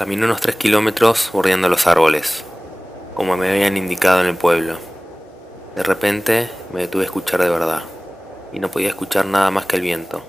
Caminé unos 3 kilómetros bordeando los árboles, como me habían indicado en el pueblo. De repente me detuve a escuchar de verdad, y no podía escuchar nada más que el viento.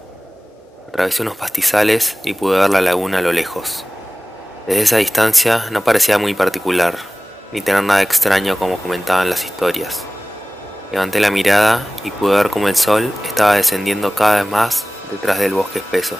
Atravesé unos pastizales y pude ver la laguna a lo lejos. Desde esa distancia no parecía muy particular, ni tener nada extraño como comentaban las historias. Levanté la mirada y pude ver cómo el sol estaba descendiendo cada vez más detrás del bosque espeso.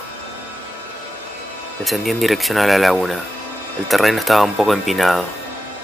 Descendí en dirección a la laguna. El terreno estaba un poco empinado.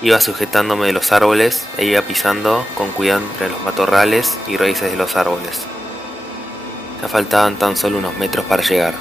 Iba sujetándome de los árboles e iba pisando con cuidado entre los matorrales y raíces de los árboles. Ya faltaban tan solo unos metros para llegar.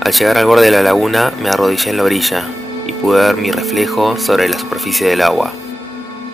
Al llegar al borde de la laguna me arrodillé en la orilla y pude ver mi reflejo sobre la superficie del agua.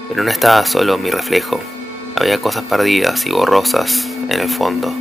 Pero no estaba solo mi reflejo, había cosas perdidas y borrosas en el fondo,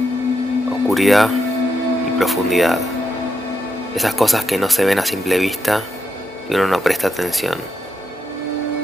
oscuridad y profundidad. Esas cosas que no se ven a simple vista y uno no presta atención.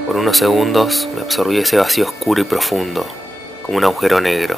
Por unos segundos me absorbí ese vacío oscuro y profundo, como un agujero negro.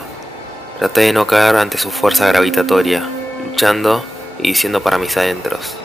Traté de no caer ante su fuerza gravitatoria, luchando y diciendo para mis adentros,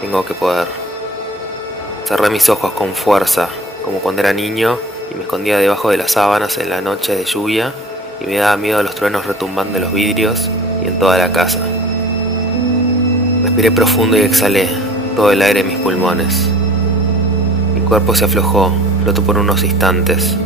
tengo que poder. Cerré mis ojos con fuerza, como cuando era niño y me escondía debajo de las sábanas en la noche de lluvia y me daba miedo los truenos retumbando en los vidrios y en toda la casa. Respiré profundo y exhalé todo el aire en mis pulmones. Mi cuerpo se aflojó, flotó por unos instantes.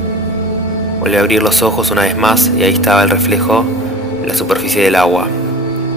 Volví a abrir los ojos una vez más y ahí estaba el reflejo en la superficie del agua,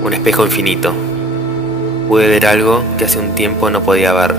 un espejo infinito. Pude ver algo que hace un tiempo no podía ver.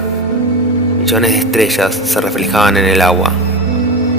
Millones de estrellas se reflejaban en el agua.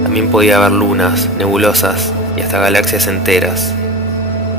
También podía ver lunas, nebulosas y hasta galaxias enteras.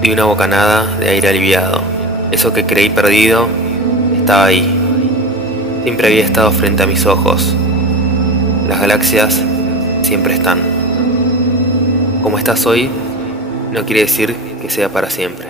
Di una bocanada de aire aliviado. Eso que creí perdido estaba ahí. Siempre había estado frente a mis ojos. Las galaxias siempre están. Como estás hoy, no quiere decir que sea para siempre.